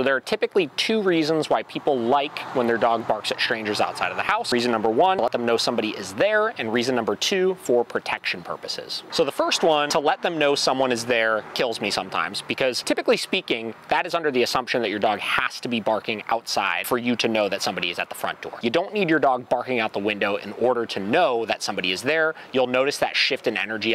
So there are typically two reasons why people like when their dog barks at strangers outside of the house. Reason number one, let them know somebody is there, and reason number two, for protection purposes. So the first one, to let them know someone is there, kills me sometimes, because typically speaking, that is under the assumption that your dog has to be barking outside for you to know that somebody is at the front door. You don't need your dog barking out the window in order to know that somebody is there. You'll notice that shift in energy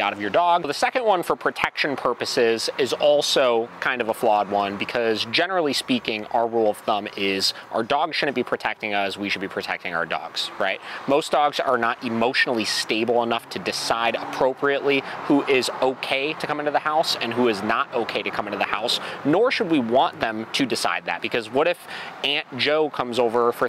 out of your dog. The second one for protection purposes is also kind of a flawed one because generally speaking, our rule of thumb is our dog shouldn't be protecting us, we should be protecting our dogs, right? Most dogs are not emotionally stable enough to decide appropriately who is okay to come into the house and who is not okay to come into the house, nor should we want them to decide that because what if Aunt Joe comes over for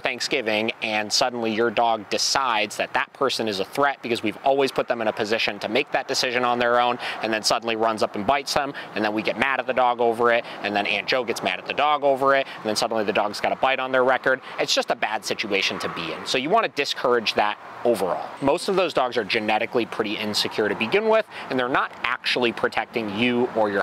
Thanksgiving and suddenly your dog decides that that person is a threat because we've always put them in a position to make that decision on their own and then suddenly runs up and bites them and then we get mad at the dog over it and then Aunt Joe gets mad at the dog over it and then suddenly the dog's got a bite on their record. It's just a bad situation to be in. So you want to discourage that overall. Most of those dogs are genetically pretty insecure to begin with and they're not actually protecting you or your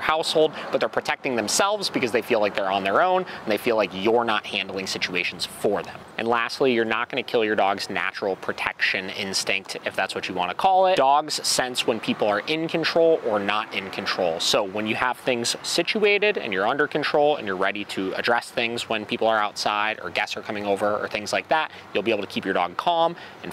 household, but they're protecting themselves because they feel like they're on their own and they feel like you're not handling situations for them. And lastly, you're not going to kill your dog's natural protection instinct, if that's what you want to call it. Dogs sense when people are in control or not in control. So when you have things situated and you're under control and you're ready to address things when people are outside or guests are coming over or things like that, you'll be able to keep your dog calm and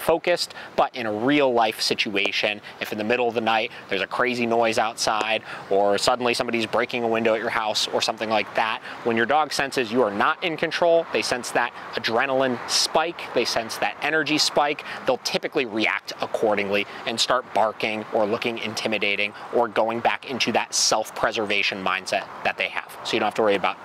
focused. But in a real life situation, if in the middle of the night there's a crazy noise outside or suddenly somebody's breaking a window at your house or something like that, when your dog senses you are not in control, they sense that adrenaline spike, they sense that energy spike, they'll typically react accordingly and start barking or looking intimidating or going back into that self-preservation mindset that they have. So you don't have to worry about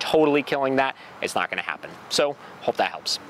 totally killing that. It's not gonna happen. So hope that helps.